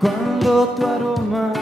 Cuando tu aroma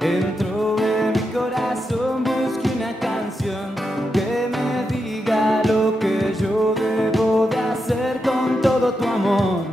entró en mi corazón, busqué una canción que me diga lo que yo debo de hacer con todo tu amor.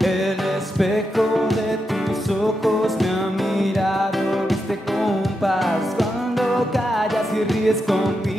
El espejo de tus ojos me ha mirado en este compás. Cuando callas y ríes conmigo,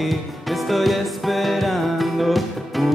estoy esperando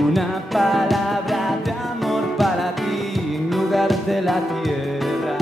una palabra de amor para ti en lugar de la tierra.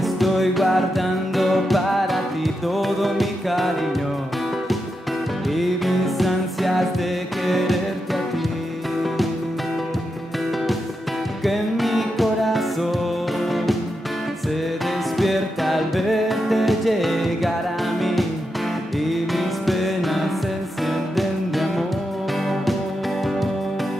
Estoy guardando para ti todo mi cariño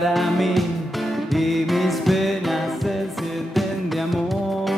llegar a mí y mis penas se encienden de amor.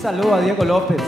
Saludo a Diego López.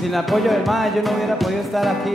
Sin el apoyo del MAE yo no hubiera podido estar aquí,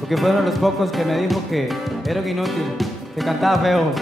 porque fueron los pocos que me dijo que era un inútil, que cantaba feo.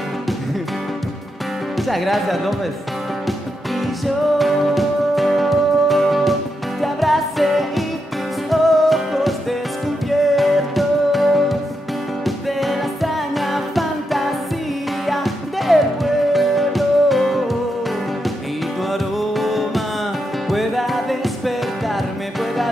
Muchas gracias, López. Y yo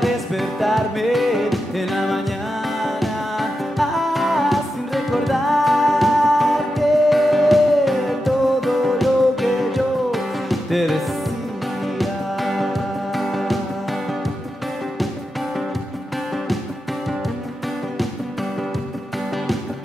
despertarme, en la mañana ah, sin recordarte todo lo que yo te decía.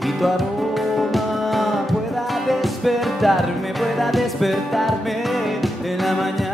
y tu aroma pueda despertarme, pueda despertarme en la mañana,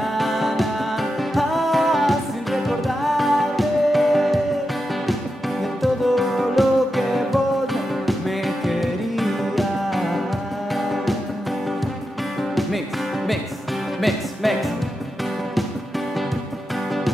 mix, mix, mix, mix.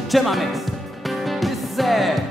Gemma mix. This is it.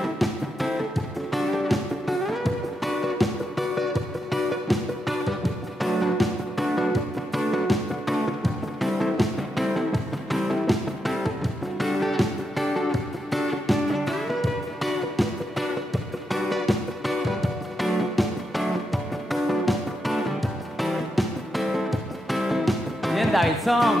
Davidson,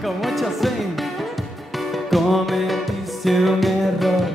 con mucho swing. Cometiste un error,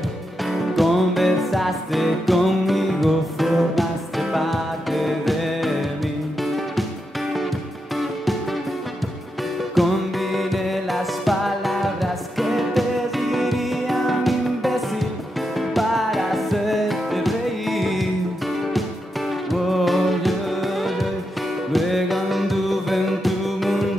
conversaste conmigo,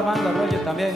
Armando Arroyo también.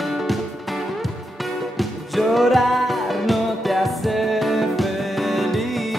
Llorar no te hace feliz.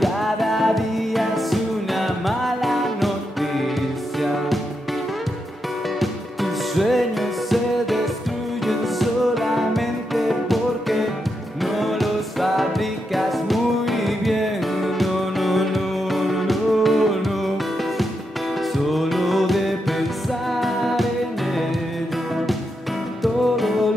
Cada día es una mala noticia. Tu sueño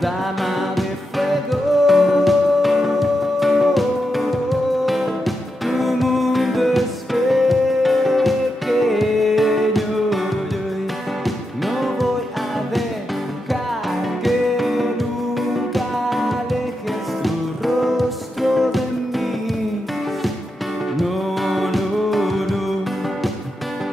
by my